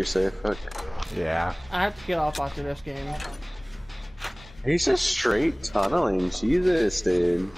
You're safe. Fuck. Yeah. I have to get off after this game. He's just straight tunneling. Jesus, dude.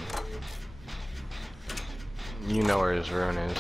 You know where his Ruin is.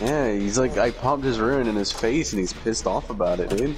Yeah, he's like, I popped his Ruin in his face and he's pissed off about it, dude.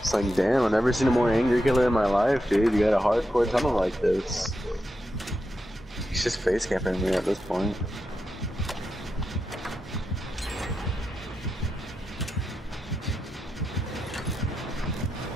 It's like, damn, I've never seen a more angry killer in my life, dude. You got a hardcore tunnel like this. He's just face camping me at this point.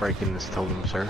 Breaking this totem, sir.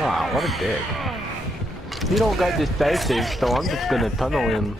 Wow, what a dick. You don't got decisive, so I'm just gonna tunnel him.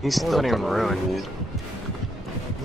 He's That still wasn't even tunneling ruined.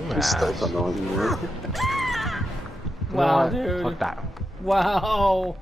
me. He's still Nah, tunneling me. you Wow, what? dude. Fuck that. Wow.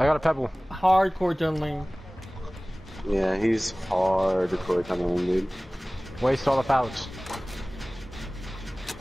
I got a pebble. Hardcore tunneling. Yeah, he's hardcore tunneling, dude. Waste all the pallets.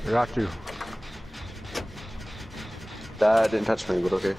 I got you. That didn't touch me, but okay.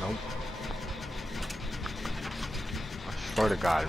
Nope. I swear to God.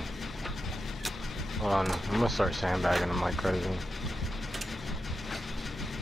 Hold on, I'm gonna start sandbagging him like crazy.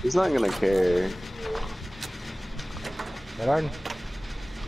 He's not gonna care. That Arden?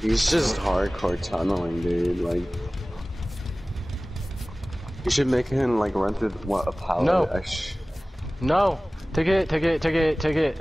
He's just hardcore tunneling, dude. Like, you should make him like run through what a pallet. No. No! Take it, take it, take it, take it.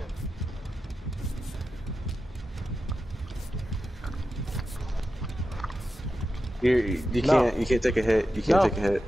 you you No. can't you can't take a hit. You can't No. take a hit.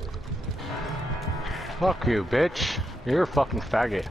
Fuck you, bitch. You're a fucking faggot.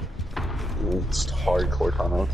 It's hardcore tunnel.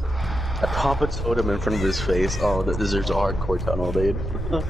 I pop a totem in front of his face. Oh, that deserves a hardcore tunnel, dude.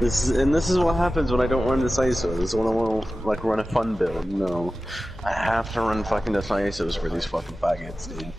this is, and this is what happens when I don't run decisive. This is when I want to like run a fun build. No, I have to run fucking decisives for these fucking faggots, dude.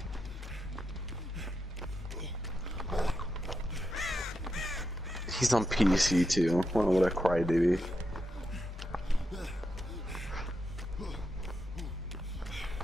He's on PC too. What a crybaby.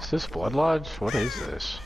Is this Blood Lodge? What is this?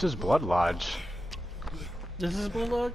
This is Blood Lodge. This is Blood Lodge?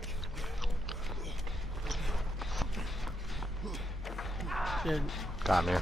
Shit. Got me.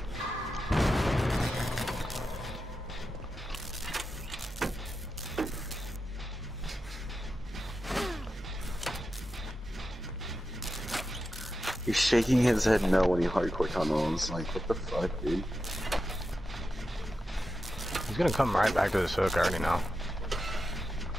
He's shaking his head no when he hardcore tunnels. Like, what the fuck, dude? He's gonna come right back to this hook, I already know.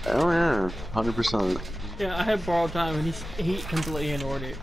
Oh yeah, hundred percent. Yeah, I had borrowed time and he, he completely ignored it.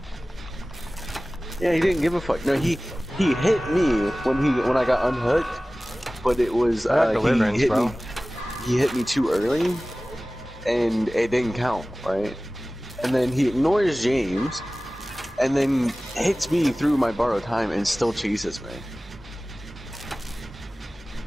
Yeah, he didn't give a fuck. No, he he hit me when he when I got unhooked, but it was I uh, he hit bro. me. He hit me too early, and it didn't count, right? And then he ignores James, and then hits me through my borrowed time and still chases me.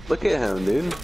Look at him, dude.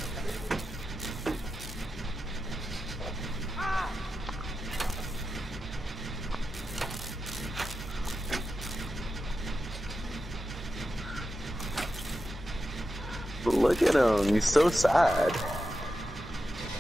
Look at him. He's so sad.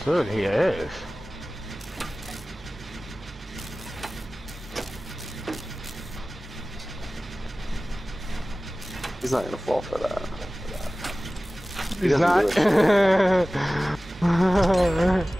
Dude, he is. He's not gonna fall for that. He He's doesn't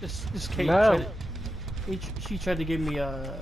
This this Kate No. tried to, he, she tried to give me a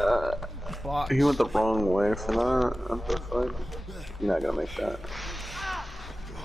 Uh, box. he went the wrong way for that. What the fuck? You're not gonna make that.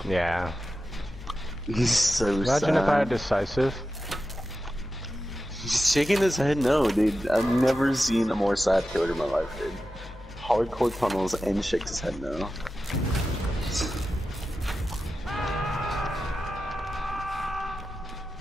yeah. He's so sad. Imagine sad. if I had decisive. He's shaking his head no, dude. I've never seen a more sad killer in my life, dude. Hardcore tunnels and shakes his head no.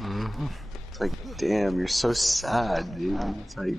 Mm-hmm. It's like, damn, you're so sad, dude. It's like,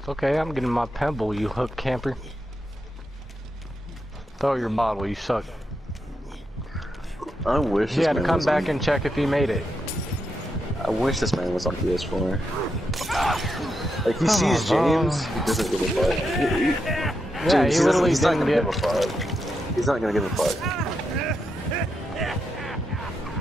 It's okay, I'm getting my pebble, you hook camper. Throw your bottle, you suck. I wish He this had to come back on, and check if he made it. I wish this man was on PS4. Like he sees James, he doesn't give a fuck. Yeah, James, he literally he's not didn't gonna get. give a fuck. He's not gonna give a fuck.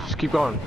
Just keep going.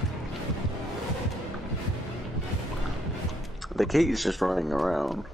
The Kate's just running around.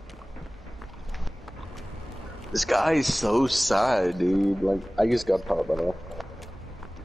This guy is so sad, dude. Like, I just got caught by the way.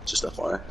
Just FYI.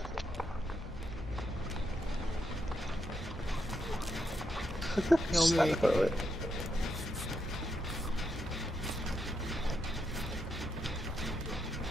Kill Just me. FYI.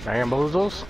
Bamboozles?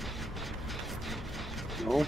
Nope.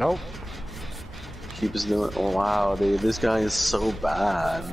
Nope. Keeps doing. Wow, dude. This guy is so bad.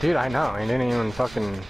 Dude, I know. He didn't even fucking.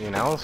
You know?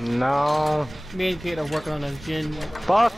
No. Me and Kate are working on a gen. Fuck.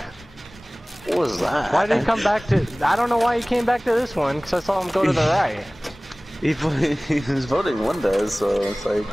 What was that? Why did he come back to? I don't know why he came back to this one. Because I saw him go to the right. He, he was voting one day, so it's like.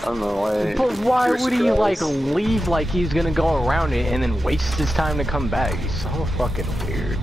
I don't know why. But why would he like leave like he's gonna go around it and then waste his time to come back? He's so fucking weird.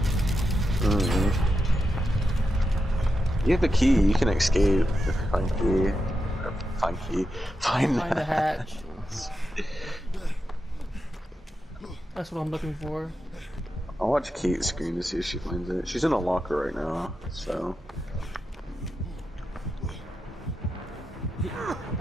Mhm. You have the key, you can escape. If you find key. Find key. Find, Find the hatch. That's what I'm looking for. I'll watch Kate's screen to see if she finds it. She's in a locker right now, so.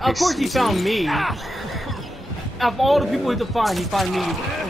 Of course he found me. Of all the people he to find, he find me.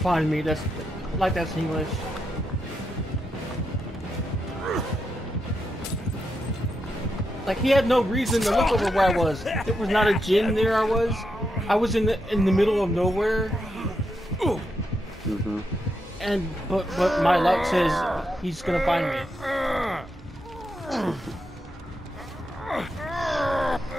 Find me. That's like that's English. Like he had no reason to look over where I was. It was not a gym there. I was. I was in the in the middle of nowhere. hmm And but but my luck says he's gonna find me.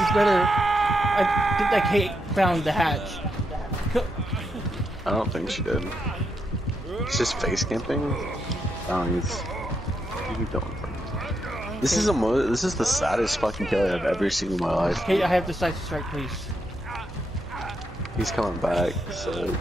It's better. I think that Kate found the hatch. I don't think she did. It's just face camping. Oh, he's. Keep going. This is a mo this is the saddest fucking kill I've ever seen in my life. Kate, I have the sight strike, please. He's coming back, so.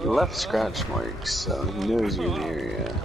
He left scratch marks, so he knows you're in the area.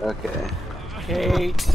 Okay. Kate.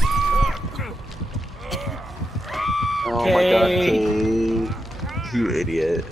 Oh my god, Kate. Kate. You idiot.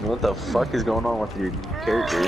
What the fuck is going on with your character?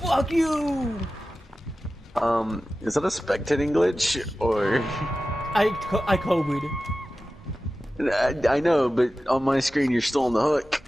Fuck you! Um, is that a spectating glitch? Or. I co- I Kobe'd. I, I know, but on my screen you're still on the hook.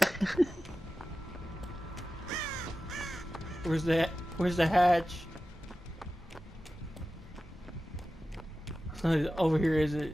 Where's the Where's the hatch? It's not over here, is it?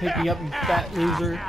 Pick me up, you fat loser.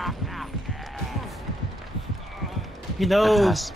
He knows.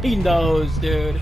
He knows, dude.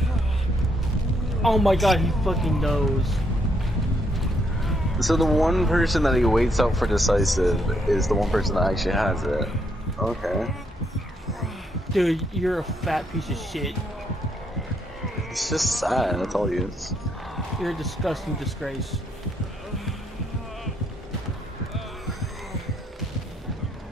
Oh my god, he fucking knows. So the one person that he waits out for decisive is the one person that actually has it. Okay. Dude, you're a fat piece of shit. It's just sad, that's all he is. You're a disgusting disgrace.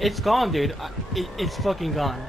It's gone, dude. I, it, it's fucking gone.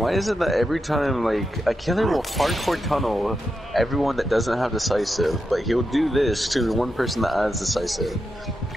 Why is it that every time, like, a killer will hardcore tunnel everyone that doesn't have decisive, but he'll do this to the one person that has decisive?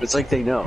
It's like they know.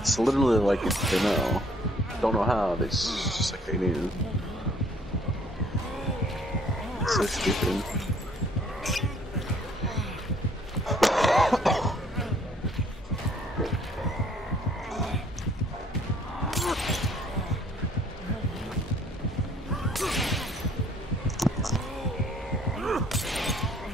It's literally like they know. Don't know how, it's just like they do. It's so stupid.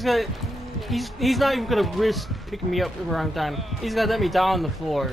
He's gonna. He's he's not even gonna risk picking me up around time. He's gonna let me down on the floor.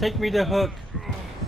Take me to Hook.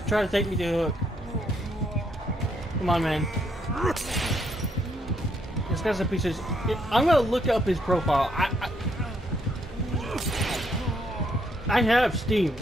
Try to take me to Hook. Come on, man. This guy's a piece of. I'm gonna look up his profile. I. I, I have Steam.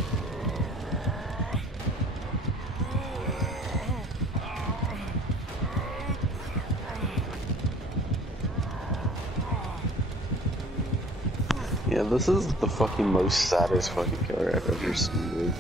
This is the fucking most saddest fucking killer I've ever seen, dude.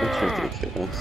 It's ridiculous.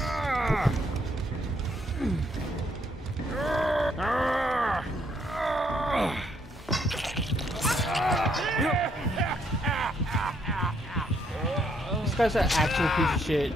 This guy's an actual piece of shit.